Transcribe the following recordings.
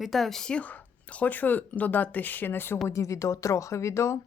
Вітаю всіх! Хочу додати ще на сьогодні відео трохи відео.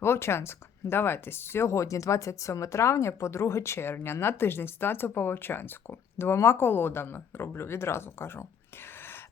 Вовчанськ. Давайте сьогодні, 27 травня по 2 червня, на тиждень ситуацію по Вовчанську. Двома колодами роблю, відразу кажу.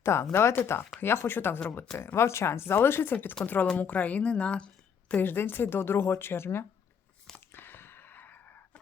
Так, давайте так. Я хочу так зробити. Вовчанськ залишиться під контролем України на тиждень, цей до 2 червня.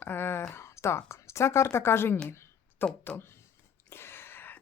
Е, так, ця карта каже ні. Тобто,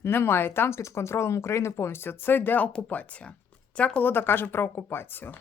немає там під контролем України повністю. Це йде окупація. Ця колода каже про окупацію.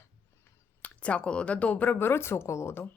Ця колода. Добре, беру цю колоду.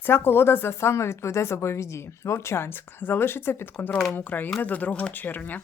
Ця колода за саме відповідає за бойові дії. Вовчанськ залишиться під контролем України до 2 червня.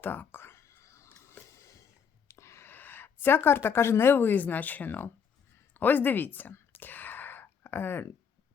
Так. Ця карта каже невизначено. Ось дивіться. Е,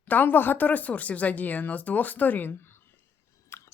Там багато ресурсів задіяно з двох сторін.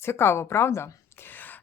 Цікаво, правда?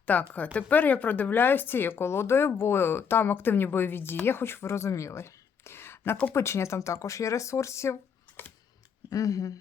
Так, тепер я продивляюсь цією колодою, бо там активні бойові дії, хоч ви розуміли. Накопичення там також є ресурсів. Угу.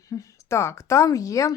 Так, там є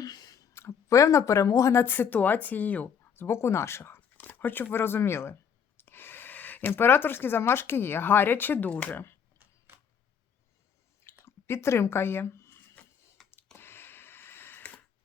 певна перемога над ситуацією з боку наших. Хочу, ви розуміли. Імператорські замашки є, гарячі дуже. Підтримка є.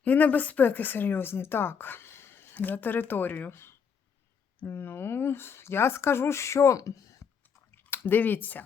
І небезпеки серйозні, так, за територію. Ну, я скажу, що дивіться,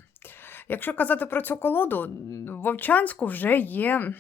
якщо казати про цю колоду, в Вовчанську вже є,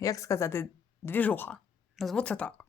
як сказати, двіжуха. Назву це так.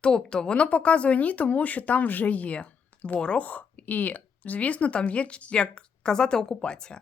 Тобто, воно показує ні, тому що там вже є ворог, і, звісно, там є, як казати, окупація.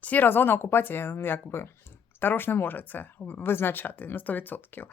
Сіра зона окупація, якби. Тарош не може це визначати на 100%.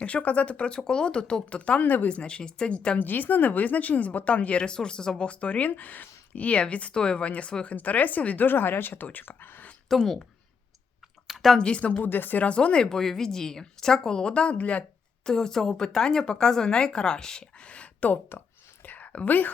Якщо казати про цю колоду, тобто там невизначеність. Це там дійсно невизначеність, бо там є ресурси з обох сторін, є відстоювання своїх інтересів і дуже гаряча точка. Тому там дійсно буде сіра і бойові дії. Ця колода для цього питання показує найкраще. Тобто,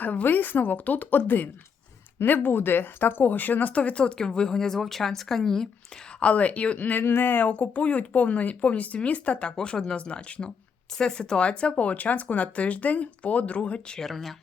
висновок тут один. Не буде такого, що на 100% вигонять з Вовчанська, ні. Але і не, не окупують повно, повністю міста також однозначно. Це ситуація по Вовчанську на тиждень по 2 червня.